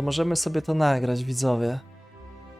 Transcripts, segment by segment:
to możemy sobie to nagrać, widzowie.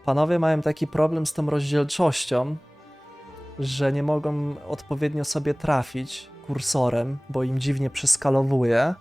Panowie mają taki problem z tą rozdzielczością, że nie mogą odpowiednio sobie trafić kursorem, bo im dziwnie przeskalowuje.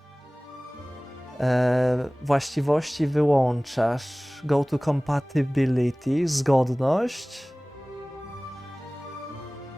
E, właściwości wyłączasz. Go to compatibility, zgodność.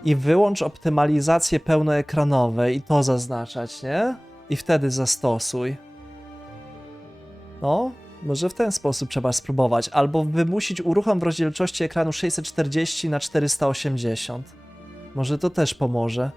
I wyłącz optymalizację pełnoekranowe i to zaznaczać, nie? I wtedy zastosuj. No, może w ten sposób trzeba spróbować. Albo wymusić uruchom w rozdzielczości ekranu 640 na 480. Może to też pomoże.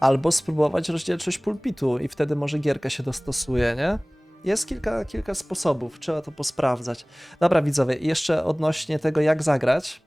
Albo spróbować rozdzielczość pulpitu i wtedy może gierka się dostosuje, nie? Jest kilka, kilka sposobów, trzeba to posprawdzać. Dobra, widzowie, jeszcze odnośnie tego, jak zagrać.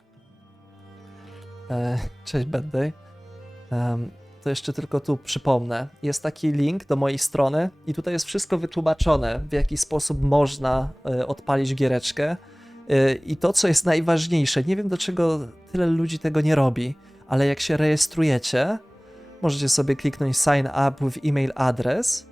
E, cześć, Bad Day. To jeszcze tylko tu przypomnę. Jest taki link do mojej strony i tutaj jest wszystko wytłumaczone, w jaki sposób można e, odpalić giereczkę. E, I to, co jest najważniejsze, nie wiem dlaczego tyle ludzi tego nie robi, ale jak się rejestrujecie, możecie sobie kliknąć sign up with email address,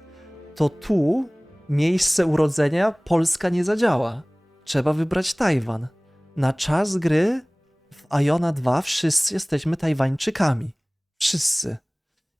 to tu miejsce urodzenia Polska nie zadziała. Trzeba wybrać Tajwan. Na czas gry w Iona 2 wszyscy jesteśmy Tajwańczykami. Wszyscy.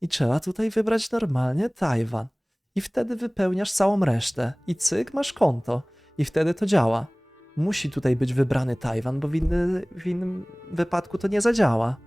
I trzeba tutaj wybrać normalnie Tajwan. I wtedy wypełniasz całą resztę. I cyk, masz konto. I wtedy to działa. Musi tutaj być wybrany Tajwan, bo w, inny, w innym wypadku to nie zadziała.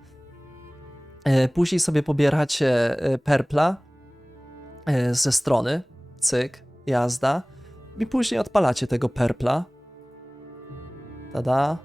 E, Później sobie pobieracie e, perpla e, ze strony. Cyk, jazda. I później odpalacie tego perpla. Tada.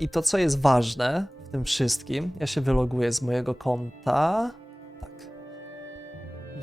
I to, co jest ważne w tym wszystkim, ja się wyloguję z mojego konta.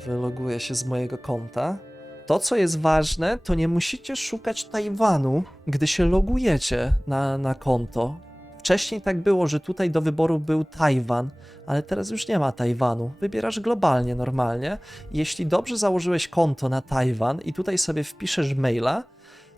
Wyloguję się z mojego konta. To, co jest ważne, to nie musicie szukać Tajwanu, gdy się logujecie na, na konto. Wcześniej tak było, że tutaj do wyboru był Tajwan, ale teraz już nie ma Tajwanu. Wybierasz globalnie, normalnie. Jeśli dobrze założyłeś konto na Tajwan i tutaj sobie wpiszesz maila,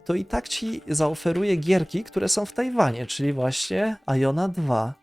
to i tak ci zaoferuje gierki, które są w Tajwanie, czyli właśnie Iona 2.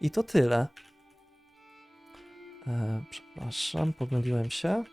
I to tyle. E, przepraszam, pomyliłem się.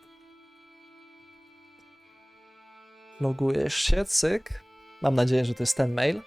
Logujesz się, cyk. Mam nadzieję, że to jest ten mail.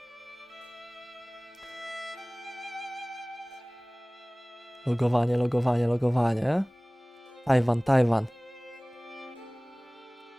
Logowanie, logowanie, logowanie. Tajwan, Tajwan.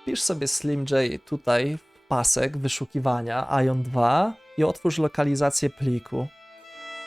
Pisz sobie Slim J tutaj w pasek wyszukiwania Ion 2 i otwórz lokalizację pliku.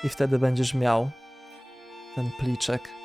I wtedy będziesz miał ten pliczek.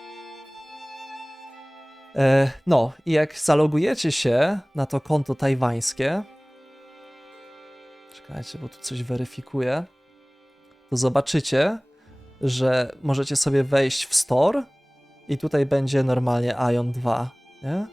E, no, i jak zalogujecie się na to konto tajwańskie, czekajcie, bo tu coś weryfikuję, to zobaczycie, że możecie sobie wejść w store i tutaj będzie normalnie Ion 2, nie?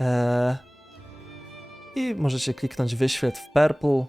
E, I możecie kliknąć wyświetl w purple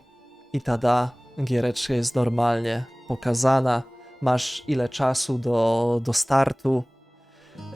i tada, giereczka jest normalnie pokazana. Masz ile czasu do, do startu.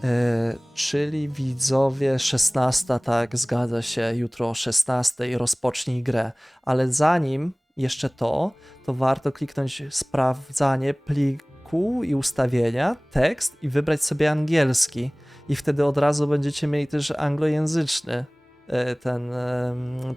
E, czyli widzowie 16, tak, zgadza się, jutro o 16 rozpocznij grę. Ale zanim jeszcze to, to warto kliknąć sprawdzanie pliku i ustawienia, tekst i wybrać sobie angielski. I wtedy od razu będziecie mieli też anglojęzyczny e, ten,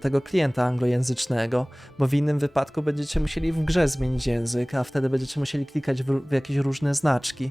tego klienta anglojęzycznego, bo w innym wypadku będziecie musieli w grze zmienić język, a wtedy będziecie musieli klikać w, w jakieś różne znaczki.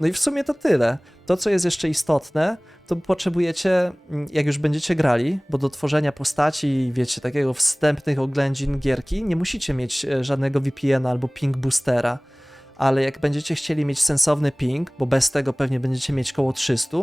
No i w sumie to tyle. To, co jest jeszcze istotne, to potrzebujecie, mm, jak już będziecie grali, bo do tworzenia postaci, wiecie, takiego wstępnych oględzin gierki, nie musicie mieć e, żadnego VPN albo ping boostera, ale jak będziecie chcieli mieć sensowny ping, bo bez tego pewnie będziecie mieć koło 300,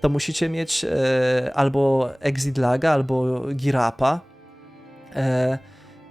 to musicie mieć e, albo exit laga, albo girapa e,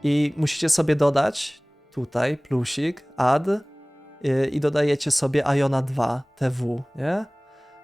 i musicie sobie dodać tutaj plusik, add i dodajecie sobie Iona 2 TW, nie?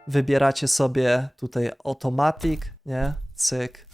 Wybieracie sobie tutaj automatic, nie? Cyk.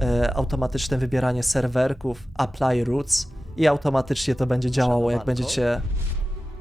E, automatyczne wybieranie serwerków, apply roots i automatycznie to będzie działało, jak będziecie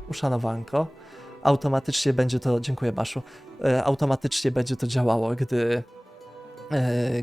uszanowanko. Automatycznie będzie to, dziękuję Baszu, e, automatycznie będzie to działało, gdy,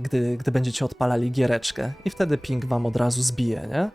gdy, gdy będziecie odpalali giereczkę i wtedy ping wam od razu zbije, nie?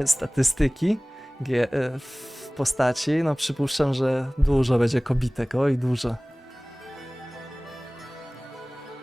Statystyki. E, f- postaci, no przypuszczam, że dużo będzie kobitek, oj dużo.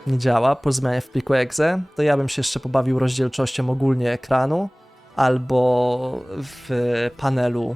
Nie działa po zmianie w pliku exe, to ja bym się jeszcze pobawił rozdzielczością ogólnie ekranu albo w panelu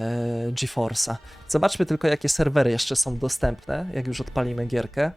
e, GeForce'a. Zobaczmy tylko, jakie serwery jeszcze są dostępne, jak już odpalimy gierkę.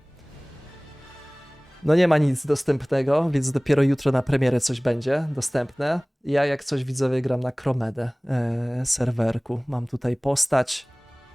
No nie ma nic dostępnego, więc dopiero jutro na premierę coś będzie dostępne. Ja jak coś widzowie gram na Chromedę e, serwerku. Mam tutaj postać.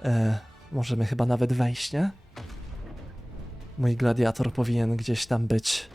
E, możemy chyba nawet wejść, nie? Mój gladiator powinien gdzieś tam być.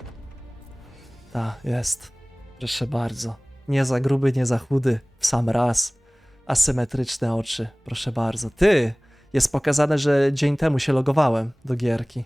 Ta, jest. Proszę bardzo. Nie za gruby, nie za chudy. W sam raz. Asymetryczne oczy. Proszę bardzo. Ty! Jest pokazane, że dzień temu się logowałem do gierki.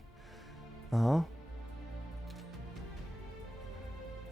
No.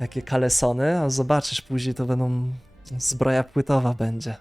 Jakie kalesony, a zobaczysz później to będą zbroja płytowa będzie.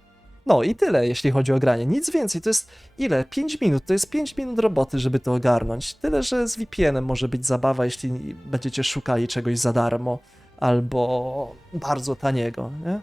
No i tyle, jeśli chodzi o granie. Nic więcej, to jest ile? 5 minut, to jest 5 minut roboty, żeby to ogarnąć. Tyle, że z VPN-em może być zabawa, jeśli będziecie szukali czegoś za darmo albo bardzo taniego, nie?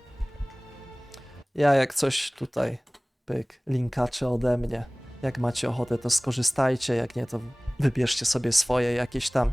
Ja jak coś tutaj, pyk, linkacze ode mnie. Jak macie ochotę, to skorzystajcie, jak nie, to wybierzcie sobie swoje jakieś tam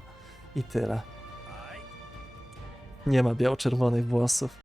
i tyle. Nie ma biało-czerwonych włosów.